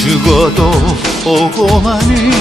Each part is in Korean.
죽어도 오고만은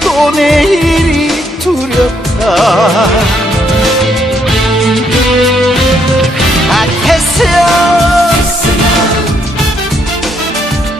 또 내일이 두렵다. 아테스요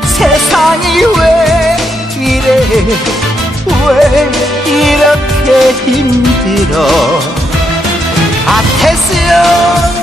세상이 왜 이래? 왜 이렇게 힘들어? 아테스요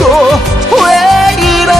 또 왜 이래?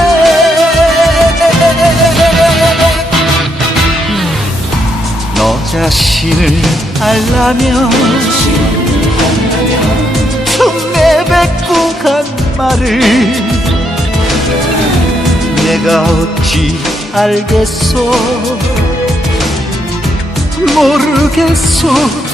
너 자신을 알라면 좀 내뱉고 간 말을 내가 어찌 알겠소? 모르겠소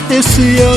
태수영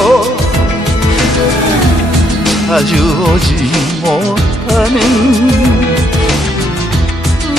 자주 오지 못하는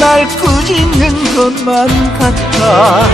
날 꾸짖는 것만 같아.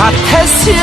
아테시오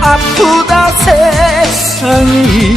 아프다 세상이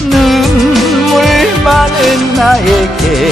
눈물 많은 나에게.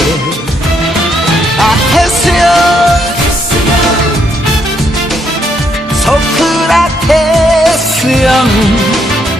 아테시오 소크 형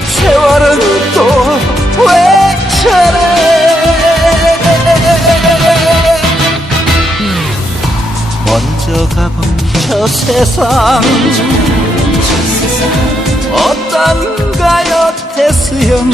세월은 또왜 저래 먼저 가본 저 세상 어떤가요? 형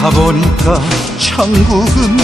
가보니까 천국은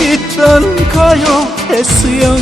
있던가요? 형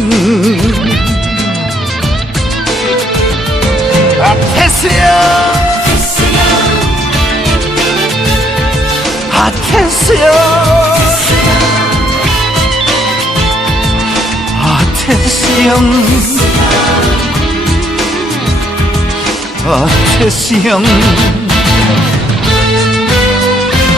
테스 형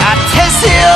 아, 테스 형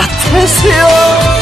아테스요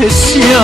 아테스요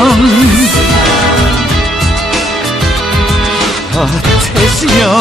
아테스요